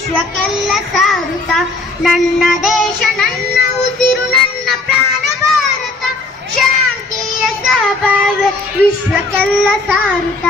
ವಿಶ್ವಕ್ಕೆಲ್ಲ ಸಾರುತ್ತ ನನ್ನ ದೇಶ ನನ್ನ ಉಸಿರು ನನ್ನ ಪ್ರಾಣ ಭಾರತ ಶಾಂತಿಯ ಸಹಭಾವ ವಿಶ್ವಕ್ಕೆಲ್ಲ ಸಾರುತ್ತ.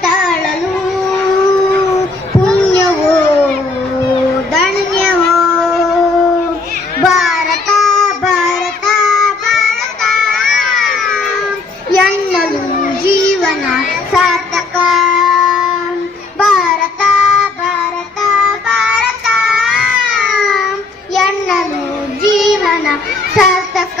ಸಾರ್ಥಕ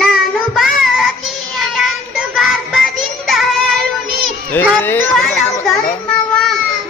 ನಾನು ಭಾರತೀಯ ಎಂದು ಗರ್ಭದಿಂದ ಹೇಳು ನೀ ಏ, ಹತ್ತು ಹಲವು ಧರ್ಮವ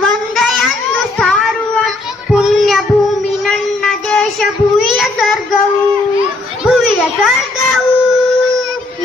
ಒಂದೇ ಎಂದು ಸಾರುವ ಪುಣ್ಯ ಭೂಮಿ ನನ್ನ ದೇಶ ಭುವಿಯ ಸ್ವರ್ಗವು ಭುವಿಯ ಸ್ವರ್ಗವು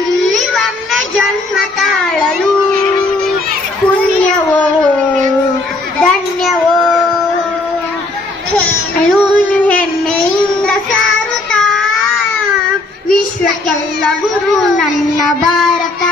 ಇಲ್ಲಿ ಒಮ್ಮೆ ಜನ್ಮ ತಾಳಲು ಪುಣ್ಯವೋ ಧನ್ಯವೋ ಹೇಳು ಹೆಮ್ಮೆಯಿಂದ ಸಾರುತ್ತಾ ವಿಶ್ವಕ್ಕೆಲ್ಲ ಗುರು ನನ್ನ ಭಾರತ.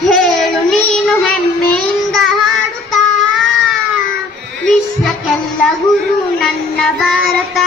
ಹೇಳು ನೀನು ಹೆಮ್ಮೆಯಿಂದ ಹಾಡುತ್ತಾ. ವಿಶ್ವಕ್ಕೆಲ್ಲ ಗುರು ನನ್ನ ಭಾರತ.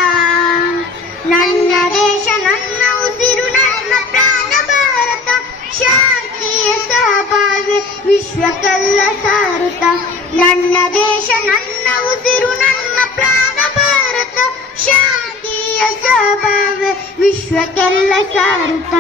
ನನ್ನ ದೇಶ, ನನ್ನ ಉಸಿರು, ನನ್ನ ಪ್ರಾಣ ಭಾರತ. ಶಾಂತಿಯ ಸಹಭಾಗಿ ವಿಶ್ವಕ್ಕೆಲ್ಲ ಸಾರುತ್ತ. ನನ್ನ ದೇಶ, ನನ್ನ ಉಸಿರು ವಿಶ್ವಕ್ಕೆಲ್ಲ ಸಾರುತ್ತ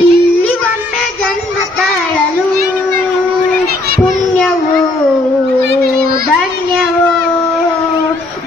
ಇಲ್ಲಿ ಒಮ್ಮೆ ಜನ್ಮ ತಾಳಲು. ಪುಣ್ಯವೋ, ಧನ್ಯವೋ,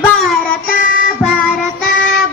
ಭಾರತ ಭಾರತ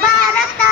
ಭಾರತ.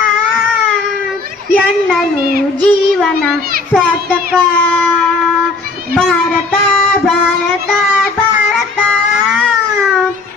ಎನ್ನಲು ಜೀವನ ಸಾರ್ಥಕ. ಭಾರತ ಭಾರತ ಭಾರತ.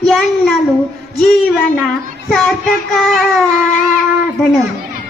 ಎನ್ನಲು ಜೀವನ ಸಾರ್ಥಕ.